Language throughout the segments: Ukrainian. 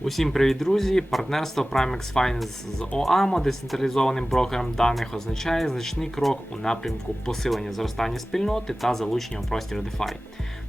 Усім привіт, друзі! Партнерство Primex Finance з OAMO, децентралізованим брокером даних, означає значний крок у напрямку посилення зростання спільноти та залучення у простір DeFi.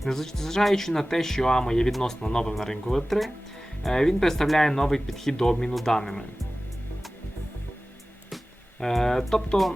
Незважаючи на те, що OAMO є відносно новим на ринку Web3, е, він представляє новий підхід до обміну даними. Е, Тобто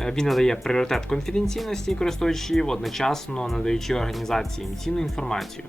е, він надає пріоритет конфіденційності користувачів, одночасно надаючи організаціям цінну інформацію.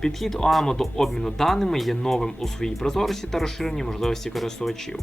Підхід ОАМО до обміну даними є новим у своїй прозорості та розширенні можливості користувачів.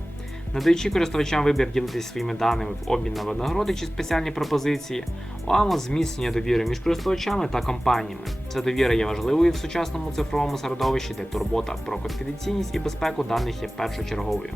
Надаючи користувачам вибір ділитися своїми даними в обмін на винагороди чи спеціальні пропозиції, ОАМО зміцнює довіру між користувачами та компаніями. Ця довіра є важливою в сучасному цифровому середовищі, де турбота про конфіденційність і безпеку даних є першочерговою.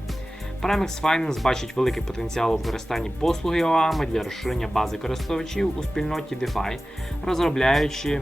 Primex Finance бачить великий потенціал у використанні послуги ОАМи для розширення бази користувачів у спільноті DeFi, розробляючи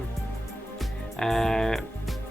е,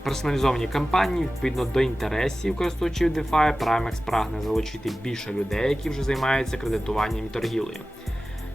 персоналізовані кампанії відповідно до інтересів користувачів DeFi. Primex прагне залучити більше людей, які вже займаються кредитуванням і торгівлею.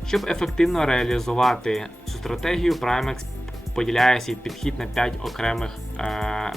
Щоб ефективно реалізувати цю стратегію, Primex поділяє свій підхід на 5 окремих е,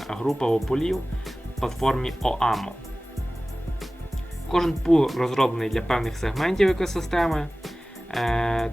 груп або пулів в платформі OAMO. Кожен пул розроблений для певних сегментів екосистеми,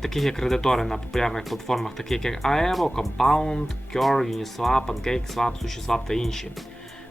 таких як кредитори на популярних платформах, таких як Aevo, Compound, Curve, Uniswap, PancakeSwap, SushiSwap та інші.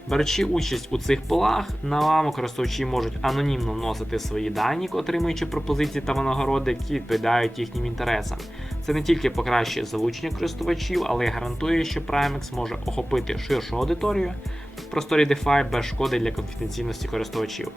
Беручи участь у цих полах, на ламу користувачі можуть анонімно вносити свої дані, отримуючи пропозиції та винагороди, які відповідають їхнім інтересам. Це не тільки покращує залучення користувачів, але й гарантує, що Primex може охопити ширшу аудиторію в просторі DeFi без шкоди для конфіденційності користувачів.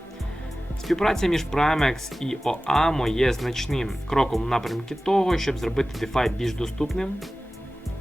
Співпраця між Primex і OAMO є значним кроком в напрямку того, щоб зробити DeFi більш доступним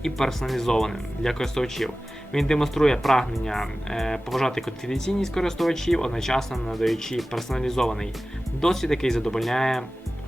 і персоналізованим для користувачів. Він демонструє прагнення е, поважати конфіденційність користувачів, одночасно надаючи персоналізований досвід, який задовольняє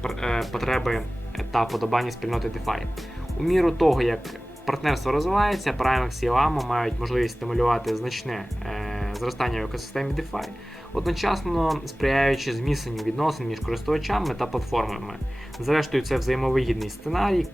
е, потреби та вподобання спільноти DeFi. У міру того, як партнерство розвивається, Primex і OAMO мають можливість стимулювати значне е, зростання в екосистемі DeFi, одночасно сприяючи зміцненню відносин між користувачами та платформами. Зрештою, це взаємовигідний сценарій,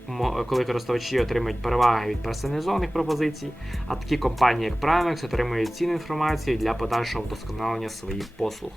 коли користувачі отримують переваги від персоналізованих пропозицій, а такі компанії, як Primex, отримують цінну інформацію для подальшого вдосконалення своїх послуг.